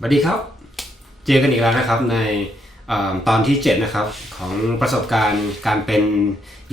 สวัสดีครับ เจอกันอีกแล้วนะครับในอตอนที่ 7 นะครับ ของประสบการณ์การเป็น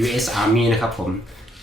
US Army นะครับผม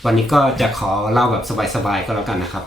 วันนี้ก็จะขอเล่าแบบสบายๆก็แล้วกันนะครับ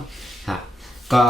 ฮะก็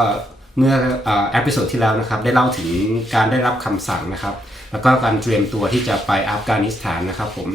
เมื่อเอพิโซดที่แล้วนะครับ ได้เล่าถึงการได้รับคำสั่งนะครับ แล้วก็การเตรียมตัวที่จะไปอัฟกานิสถานนะครับผม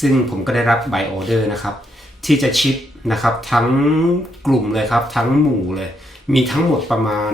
ซึ่งผมก็ได้รับใบออเดอร์นะครับ ที่จะชิปนะครับทั้งกลุ่มเลยครับ ทั้งหมู่เลย มีทั้งหมดประมาณ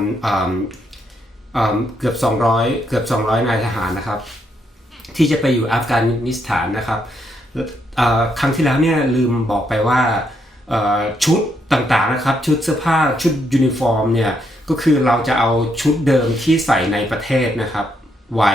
เอ่อเกือบ 200 เกือบ 200 นายทหารนะครับ ที่จะไปอยู่อัฟกานิสถานนะครับครั้งที่แล้วเนี่ยลืมบอกไปว่าชุดต่างๆนะครับ ชุดเสื้อผ้าชุดยูนิฟอร์มเนี่ยก็คือเราจะเอาชุดเดิมที่ใส่ในประเทศนะครับไว้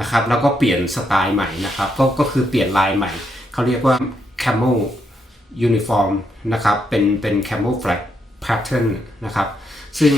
นะครับ แล้วก็เปลี่ยนสไตล์ใหม่นะครับก็ก็คือเปลี่ยนลายใหม่ เขาเรียกว่า camel uniform นะครับเป็นเป็น camel flag pattern นะครับ ซึ่ง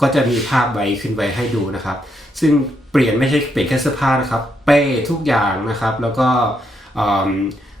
ก็จะมีภาพไว้ขึ้นไว้ให้ดูนะครับ ซึ่งเปลี่ยนไม่ใช่เปลี่ยนแค่เสื้อผ้านะครับ เป้ทุกอย่างนะครับ แล้วก็เอ่อ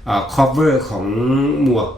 เอ่อ cover ของหมวก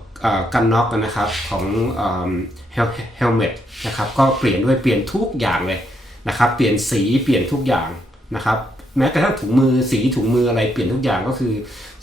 กันน็อกนะครับของเอ่อ hel- helmet นะครับก็เปลี่ยนด้วยเปลี่ยนทุกอย่างเลยนะครับ เปลี่ยนสีเปลี่ยนทุกอย่างนะครับ แม้กระทั่งถุงมือสีถุงมืออะไรเปลี่ยนทุกอย่างก็คือ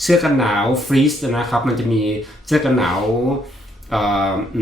เสื้อกันหนาวฟรีซนะครับ มันจะมีเสื้อกันหนาว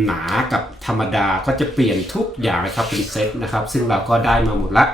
หนากับธรรมดาก็จะเปลี่ยนทุกอย่างนะครับเป็นเซตนะครับ ซึ่งเราก็ได้มาหมดละ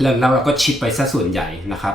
แล้วแล้วเราก็ชิปไปซะส่วนใหญ่นะครับ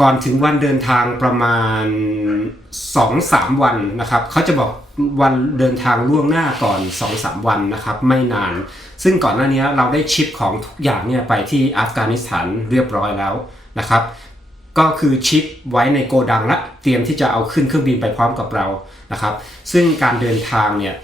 ก่อนถึงวันเดินทางประมาณ 2-3 วันนะครับเขาจะบอกวันเดินทางล่วงหน้าก่อน 2-3 วันนะครับ ไม่นาน ซึ่งก่อนหน้านี้เราได้ชิปของทุกอย่างเนี่ยไปที่อัฟกานิสถานเรียบร้อยแล้วนะครับ ก็คือชิปไว้ในโกดังละเตรียมที่จะเอาขึ้นเครื่องบินไปพร้อมกับเรา นะครับ ซึ่งการเดินทางเนี่ย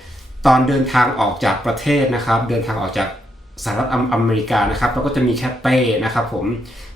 ตอนเดินทางออกจากประเทศนะครับ เดินทางออกจากสหรัฐออเมริกานะครับเราก็จะมีแค่เป้นะครับ ผม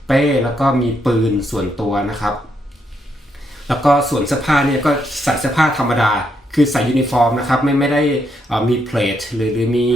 เป้แล้วก็มีปืนส่วนตัวนะครับ แล้วก็ส่วนเสื้อผ้าเนี่ยก็ใส่เสื้อผ้าธรรมดา คือใส่ยูนิฟอร์มนะครับ ไม่ไม่ได้มีเพลทหรือหรือมี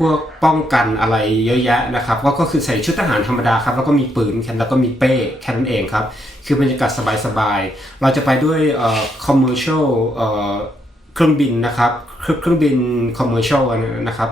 พวกป้องกันอะไรเยอะแยะนะครับก็ก็คือใส่ชุดทหารธรรมดาครับแล้วก็มีปืนแค่แล้วก็มีเป้แค่นั้นเองครับ คือบรรยากาศสบายๆ เราจะไปด้วยเอ่อ commercial เอ่อเครื่องบินนะครับเครื่องบิน commercial นะครับ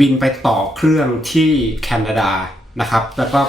บินไปต่อเครื่องที่แคนาดานะครับแล้วก็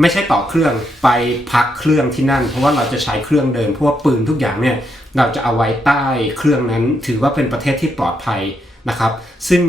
ไม่ใช่ต่อเครื่องไปพักเครื่องที่นั่น เพราะว่าเราจะใช้เครื่องเดิมเพราะว่าปืนทุกอย่างเนี่ยเราจะเอาไว้ใต้เครื่องนั้นถือว่าเป็นประเทศที่ปลอดภัยนะครับ ซึ่ง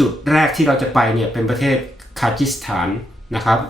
จุดแรกที่เราจะไปเนี่ยเป็นประเทศคาจิสถานนะครับ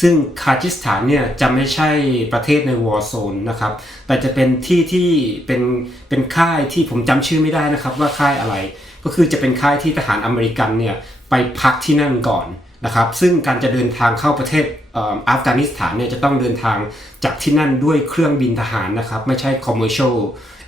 ซึ่งคาจิสถานเนี่ยจะไม่ใช่ประเทศในวอร์โซนนะครับ แต่จะเป็นที่ที่เป็นเป็นค่ายที่ผมจำชื่อไม่ได้นะครับว่าค่ายอะไร ก็คือจะเป็นค่ายที่ทหารอเมริกันเนี่ยไปพักที่นั่นก่อนนะครับ ซึ่งการจะเดินทางเข้าประเทศอัฟกานิสถานเนี่ยจะต้องเดินทางจากที่นั่นด้วยเครื่องบินทหารนะครับ ไม่ใช่ commercial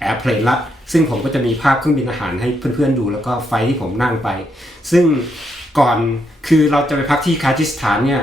airplane ละ ซึ่งผมก็จะมีภาพเครื่องบินทหารให้เพื่อนๆดู แล้วก็ไฟที่ผมนั่งไป ซึ่งก่อนคือเราจะไปพักที่คาจิสถานเนี่ย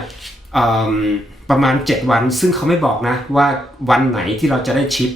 ประมาณ 7 วัน ซึ่งเขาไม่บอกนะว่าวันไหนที่เราจะได้ชิป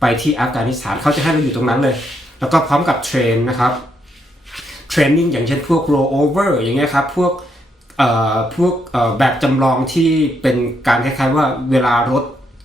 ไปที่อัฟกานิสถานเขาจะให้เราอยู่ตรงนั้นเลย แล้วก็พร้อมกับเทรนนะครับเทรนนิ่งอย่างเช่นพวก roll over อย่างเงี้ยครับพวกเอ่อพวกเอ่อแบบจำลองที่เป็นการคล้ายๆว่าเวลารถ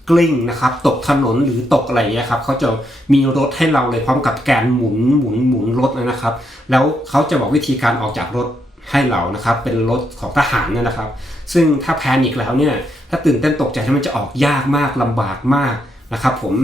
กลิ้งนะครับ ตกถนนหรือตกอะไรอย่างเงี้ยครับเขาจะมีรถให้เราเลยพร้อมกับแกนหมุนหมุนหมุนรถนะครับ แล้วเขาจะบอกวิธีการออกจากรถให้เรานะครับ เป็นรถของทหารเนี่ยนะครับ ซึ่งถ้าแพนิกแล้วเนี่ย ถ้าตื่นเต้นตกใจมันจะออกยากมากลำบากมากนะครับ ผม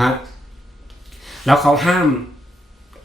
ฮะแล้วเขาห้าม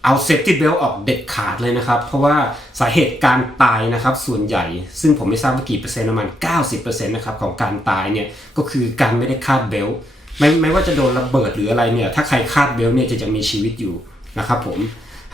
เอาเซฟตี้เบลออกเด็ดขาดเลยนะครับ เพราะว่าสาเหตุการตายนะครับส่วนใหญ่ ซึ่งผมไม่ทราบว่ากี่เปอร์เซ็นต์ประมาณ 90%นะครับของการตายเนี่ยก็คือการไม่ได้คาดเบลต์ไม่ไม่ว่าจะโดนระเบิดหรืออะไรเนี่ยถ้าใครคาดเบลต์เนี่ยจะจะมีชีวิตอยู่นะครับผม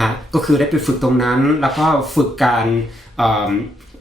ฮะก็คือได้ไปฝึกตรงนั้นแล้วก็ฝึกการ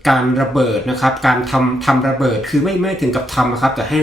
การระเบิดนะครับ การทำทำระเบิดคือไม่ไม่ถึงกับทำนะครับ แต่ให้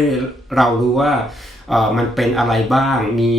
เรารู้ว่า มันเป็นอะไรบ้าง มี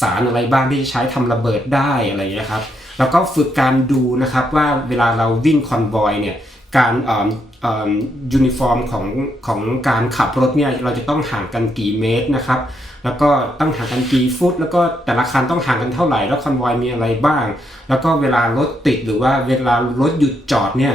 สารอะไรบ้างที่จะใช้ทำระเบิดได้อะไรอย่างเงี้ครับแล้วก็ฝึกการดูนะครับว่าเวลาเราวิ่งคอนบอยเนี่ยการอ่อเอ่อยูนิฟอร์มของของการขับรถเนี่ยเราจะต้องห่างกันกี่เมตรนะครับ แล้วก็ต้องห่างกันกี่ฟุต แล้วก็แต่ละคันต้องห่างกันเท่าไหร่ แล้วคอนวอยมีอะไรบ้าง แล้วก็เวลารถติดหรือว่าเวลารถหยุดจอดเนี่ย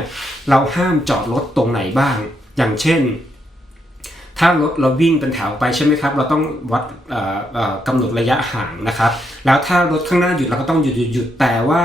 เราห้ามจอดรถตรงไหนบ้าง อย่างเช่น ถ้ารถเราวิ่งเป็นแถวไปใช่ไหมครับ เราต้องวัดเอ่อเอ่อกำหนดระยะห่างนะครับ แล้วถ้ารถข้างหน้าหยุดเราก็ต้องหยุดหยุดหยุดแต่ว่า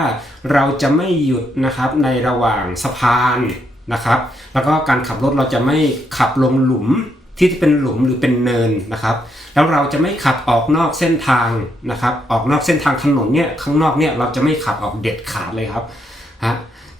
เราจะไม่หยุดนะครับในระหว่างสะพานนะครับ แล้วก็การขับรถเราจะไม่ขับลงหลุมที่เป็นหลุมหรือเป็นเนินนะครับ แล้วเราจะไม่ขับออกนอกเส้นทางนะครับ ออกนอกเส้นทางถนนเนี่ยข้างนอกเนี่ยเราจะไม่ขับออกเด็ดขาดเลยครับฮะ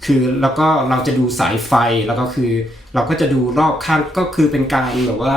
คือแล้วก็เราจะดูสายไฟแล้วก็คือ เราก็จะดูรอบข้างก็คือเป็นการแบบว่า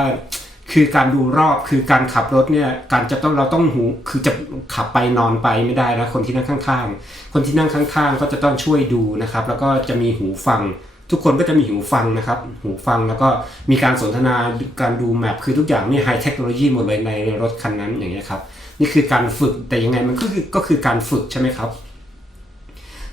คือการดูรอบคือการขับรถเนี่ยการจะต้องเราต้องหูคือจะขับไปนอนไปไม่ได้นะคนที่นั่งข้างๆ คนที่นั่งข้างๆ ก็จะต้องช่วยดูนะครับ แล้วก็จะมีหูฟังทุกคนก็จะมีหูฟังนะครับ หูฟังแล้วก็มีการสนทนาการดูแมพคือทุกอย่างนี่ไฮเทคโนโลยีหมดเลยในรถคันนั้นอย่างเงี้ยครับ นี่คือการฝึกแต่ยังไงมันก็คือก็คือการฝึกใช่ไหมครับ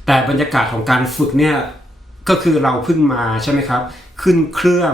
แต่บรรยากาศของการฝึกเนี่ย ก็คือเราเพิ่งมาใช่ไหมครับ ขึ้นเครื่อง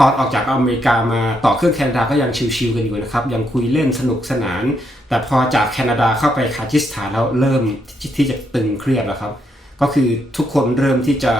ตอนออกจากอเมริกามาต่อเครื่องแคนาดาก็ยังชิวๆกันอยู่นะครับ ยังคุยเล่นสนุกสนาน แต่พอจากแคนาดาเข้าไปคาซัคสถานแล้วเริ่มที่ที่จะตึงเครียดแล้วครับ ก็คือทุกคนเริ่มที่จะ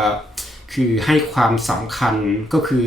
คือให้ความสำคัญก็คือ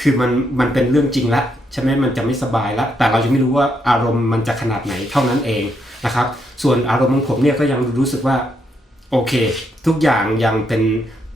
คือมันมันเป็นเรื่องจริงล้วใช่ไหมมันจะไม่สบายล้วแต่เรายังไม่รู้ว่าอารมณ์มันจะขนาดไหนเท่านั้นเองนะครับ ส่วนอารมณ์ของผมเนี่ยก็ยังรู้สึกว่า โอเค ทุกอย่างยังเป็น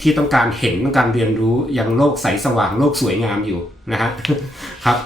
ที่ต้องการเห็นต้องการเรียนรู้ยังโลกใสสว่างโลกสวยงามอยู่นะฮะครับ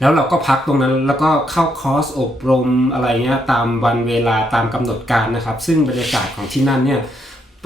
แล้วเราก็พักตรงนั้นแล้วก็เข้าคอร์สอบรมอะไรเงี้ยตามวันเวลาตามกำหนดการนะครับ ซึ่งบรรยากาศของที่นั่นเนี่ย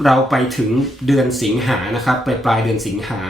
เราไปถึงเดือนสิงหานะครับปลายปลายเดือนสิงหา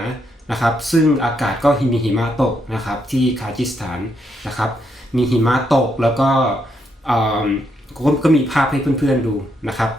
นะครับ ซึ่งอากาศก็มีหิมะตกนะครับ ที่คาซัคสถานนะครับ มีหิมะตกแล้วก็ก็มีภาพให้เพื่อนๆดูนะครับ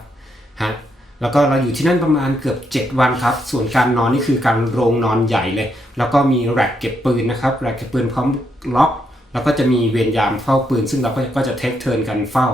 ฮะแล้วก็เราอยู่ที่นั่นประมาณเกือบ 7 วันครับ ส่วนการนอนนี่คือการโรงนอนใหญ่เลย แล้วก็มีแร็กเก็บปืนนะครับแร็กเก็บปืนพร้อมล็อก แล้วก็จะมีเวรยามเฝ้าปืน ซึ่งเราก็จะเทคเทิร์นกันเฝ้า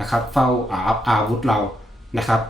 นะครับ เฝ้าอาอาวุธเรานะครับ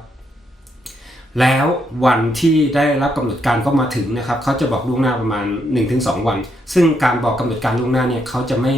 แล้ววันที่ได้รับกำหนดการก็มาถึงนะครับเขาจะบอกล่วงหน้าประมาณ 1-2 วัน ซึ่งการบอกกำหนดการล่วงหน้าเนี่ยเขาจะไม่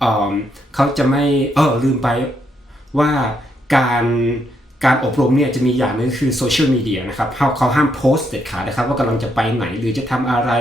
เออเขาจะไม่เออลืมไปว่าการ การอบรมเนี่ยจะมีอย่างหนึงคือโซเชียลมีเดียนะครับเขาเขาห้ามโพสต์เด็ดขาดนะครับ ว่ากำลังจะไปไหนหรือจะทำอะไร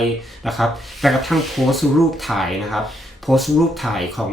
นะครับแต่กระทั่งโพสต์รูปถ่ายนะครับ โพสต์รูปถ่ายของ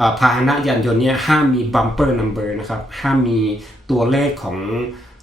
อพาหนะยานยนต์เนี่ยห้ามมีบัมเปอร์นัมเบอร์นะครับห้ามมีตัวเลขของ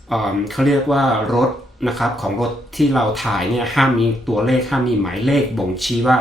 เอเขาเรียกว่ารถนะครับของรถที่เราถ่ายเนี่ยห้ามมีตัวเลขห้ามมีหมายเลขบ่งชี้ว่า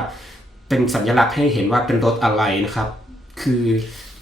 เป็นสัญลักษณ์ให้เห็นว่าเป็นรถอะไรนะครับ คือ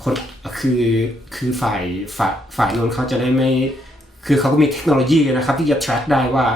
คนคือคือฝ่ายฝ่ายฝ่ายนนเขาจะได้ไม่ คือเขาก็มีเทคโนโลยีนะครับที่จะ track ได้ว่า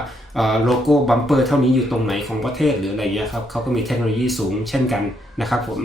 โลโก้บัมเปอร์เท่านี้อยู่ตรงไหนของประเทศหรืออะไรเงี้ยครับเขาก็มีเทคโนโลยีสูงเช่นกันนะครับผม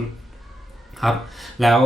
ครับแล้ว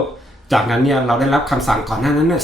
จากนั้นเนี่ยเราได้รับคำสั่งก่อนหน้านั้นเนี่ย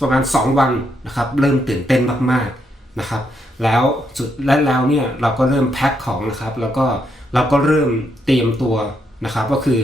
ประมาณ 2 วันนะครับเริ่มตื่นเต้นมากๆนะครับ แล้วสุดและแล้วเนี่ยเราก็เริ่มแพ็คของนะครับ แล้วก็เราก็เริ่มเตรียมตัวนะครับ ก็คือ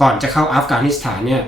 ก่อนจะเข้าอัฟกานิสถานเนี่ย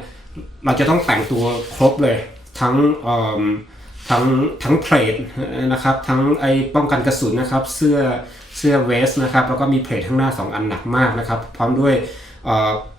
เราจะต้องแต่งตัวครบเลย ทั้งทั้งทั้งเพลทนะครับ ทั้งไอป้องกันกระสุนนะครับ เสื้อเสื้อเวสนะครับแล้วก็มีเพลทข้างหน้า 2 อันหนักมากนะครับ พร้อมด้วย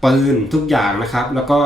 ปืนทุกอย่างนะครับ แล้วก็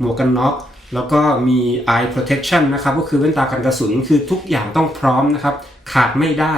หมวกกันน็อกแล้วก็มี eye protection นะครับก็คือแว่นตากันกระสุนคือทุกอย่างต้องพร้อมนะครับ ขาดไม่ได้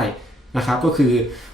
นะครับ ก็คือ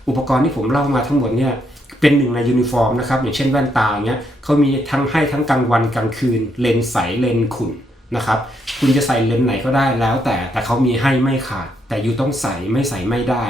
อุปกรณ์ที่ผมเล่ามาทั้งหมดเนี่ย เป็นหนึ่งในยูนิฟอร์มนะครับอย่างเช่นแว่นตาเงี้ยเขามีทั้งให้ทั้งกลางวันกลางคืน เลนส์ใสเลนส์ขุ่นนะครับคุณจะใส่เลนส์ไหนก็ได้แล้ว แต่แต่เขามีให้ไม่ขาด แต่อยู่ต้องใส่ไม่ใส่ไม่ได้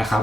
นะครับ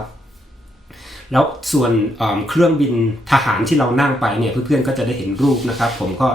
แล้วส่วนเเครื่องบินทหารที่เรานั่งไปเนี่ยเพื่อนๆก็จะได้เห็นรูปนะครับ ผมก็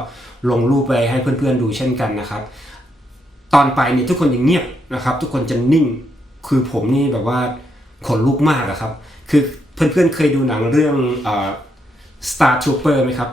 ลงรูปไปให้เพื่อนๆดูเช่นกันนะครับ ตอนไปเนี่ยทุกคนยังเงียบนะครับ ทุกคนจะนิ่งคือผมนี่แบบว่าขนลุกมากอะครับ คือ เพื่อนๆเคยดูหนังเรื่องเอ่อ Star Trooper ไหมครับ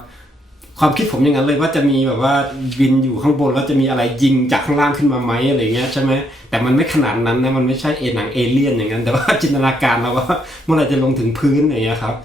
ความคิดผมอย่างนั้นเลยว่าจะมีแบบว่าบินอยู่ข้างบนแล้วจะมีอะไรยิงจากข้างล่างขึ้นมาไหมอะไรเงี้ยใช่ไหมแต่มันไม่ขนาดนั้นนะมันไม่ใช่เอหนังเอเลี่ยนอย่างนั้นแต่ว่าจินตนาการเราว่าเมื่อไหรจะลงถึงพื้นอย่างเงี้ยครับ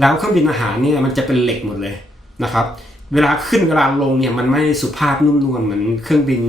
แล้วเครื่องบินอาหารเนี่ยมันจะเป็นเหล็กหมดเลยนะครับ เวลาขึ้นเวลาลงเนี่ยมันไม่สุภาพนุ่มนวลเหมือนเครื่องบิน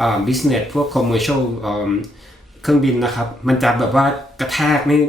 อ่า business พวก commercial อ่าเครื่องบินนะครับ มันจะแบบว่ากระแทกนี่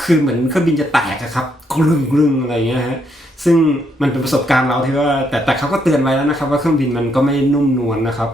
คือเหมือนเครื่องบินจะแตกอะครับกรึงกรึงอะไรเงี้ยฮะซึ่งมันเป็นประสบการณ์เราที่ว่าแต่แต่เขาก็เตือนไว้แล้วนะครับ ว่าเครื่องบินมันก็ไม่นุ่มนวลนะครับ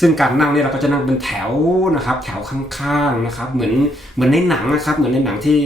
ซึ่งการนั่งเนี่ยเราก็จะนั่งเป็นแถวนะครับ แถวข้างๆนะครับ เหมือนเหมือนในหนังนะครับ เหมือนในหนังที่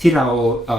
ที่เราเ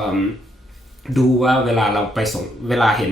ดูว่าเวลาเราไปส่งเวลาเห็น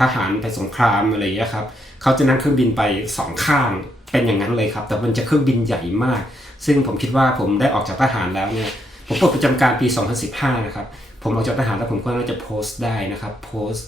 ทหารไปสงครามอะไรอย่างเงี้ยครับเขาจะนั่งเครื่องบินไปสองข้างเป็นอย่างนั้นเลยครับ แต่มันจะเครื่องบินใหญ่มาก ซึ่งผมคิดว่าผมได้ออกจากทหารแล้วเนี่ย ผมปลดประจำการปี 2015 นะครับ ผมออกจากทหารแล้วผมก็น่าจะโพสต์ได้นะครับ โพสต์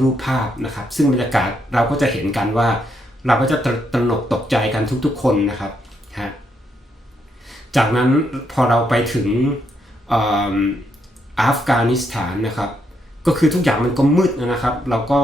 รูปภาพนะครับ ซึ่งบรรยากาศเราก็จะเห็นกันว่า เราก็จะตระหนกตกใจกันทุกๆ คนนะครับฮะจากนั้นพอเราไปถึงอัฟกานิสถานนะครับ ก็คือทุกอย่างมันก็มืดนะครับ เราก็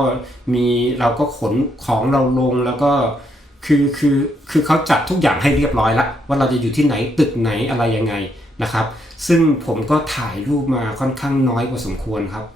มีเราก็ขนของเราลงแล้วก็คือคือคือเขาจัดทุกอย่างให้เรียบร้อยละว่าเราจะอยู่ที่ไหนตึกไหนอะไรยังไงนะครับ ซึ่งผมก็ถ่ายรูปมาค่อนข้างน้อยพอสมควรครับ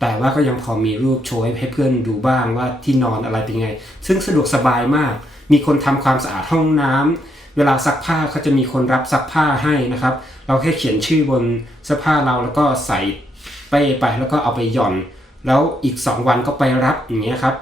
แต่ว่าก็ยังพอมีรูปโชว์ให้เพื่อนดูบ้างว่าที่นอนอะไรเป็นไง ซึ่งสะดวกสบายมาก มีคนทำความสะอาดห้องน้ำเวลาซักผ้าเขาจะมีคนรับซักผ้าให้นะครับ เราแค่เขียนชื่อบนเสื้อผ้าเราแล้วก็ใส่เป้ไปแล้วก็เอาไปหย่อน แล้วอีก 2 วันก็ไปรับอย่างเงี้ยครับ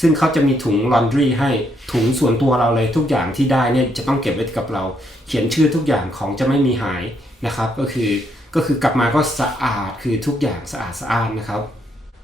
ซึ่งเขาจะมีถุงลอนดรีให้ถุงส่วนตัวเราเลยทุกอย่างที่ได้เนี่ยจะต้องเก็บไว้กับเรา เขียนชื่อทุกอย่างของจะไม่มีหาย นะครับก็คือก็คือกลับมาก็สะอาดคือทุกอย่างสะอาดสะอ้านนะครับ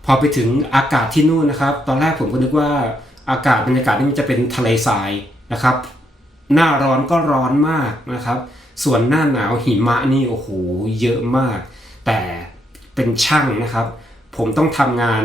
พอไปถึงอากาศที่นู่นนะครับ ตอนแรกผมก็นึกว่าอากาศบรรยากาศนี่มันจะเป็นทะเลทรายนะครับ หน้าร้อนก็ร้อนมากนะครับ ส่วนหน้าหนาวหิมะนี่โอ้โหเยอะมาก แต่เป็นช่างนะครับ ผมต้องทำงาน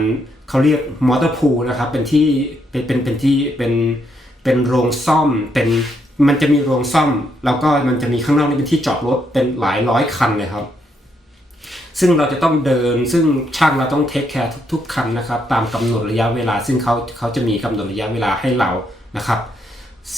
เขาเรียกมอเตอร์พูลนะครับเป็นที่เป็นเป็นเป็นที่เป็นเป็นโรงซ่อมเป็น มันจะมีโรงซ่อม แล้วก็มันจะมีข้างนอกนี่เป็นที่จอดรถเป็นหลายร้อยคันเลยครับ ซึ่งเราจะต้องเดินซึ่งช่างเราต้องเทคแคร์ทุกๆคันนะครับ ตามกำหนดระยะเวลา ซึ่งเขาเขาจะมีกำหนดระยะเวลาให้เรานะครับ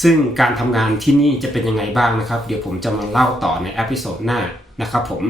ซึ่งการทำงานที่นี่จะเป็นยังไงบ้างนะครับ เดี๋ยวผมจะมาเล่าต่อในเอพิโซดหน้านะครับผม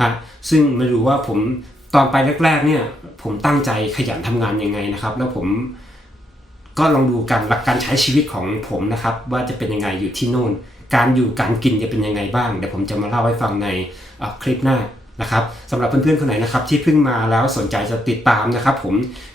ฮะซึ่งไม่รู้ว่าผมตอนไปแรกๆเนี่ยผมตั้งใจขยันทำงานยังไงนะครับ แล้วผม ก็ลองดูการหลักการใช้ชีวิตของผมนะครับ ว่าจะเป็นยังไงอยู่ที่โน่น การอยู่การกินจะเป็นยังไงบ้างเดี๋ยวผมจะมาเล่าให้ฟังในคลิปหน้านะครับสำหรับเพื่อนๆคนไหนนะครับที่เพิ่งมาแล้วสนใจจะติดตามนะครับ ผม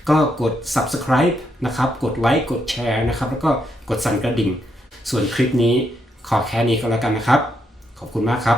ก็กด subscribe นะครับกดไลค์กดแชร์นะครับแล้วก็กดสั่นกระดิ่ง ส่วนคลิปนี้ขอแค่นี้ก็แล้วกันนะครับ ขอบคุณมากครับ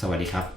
สวัสดีครับ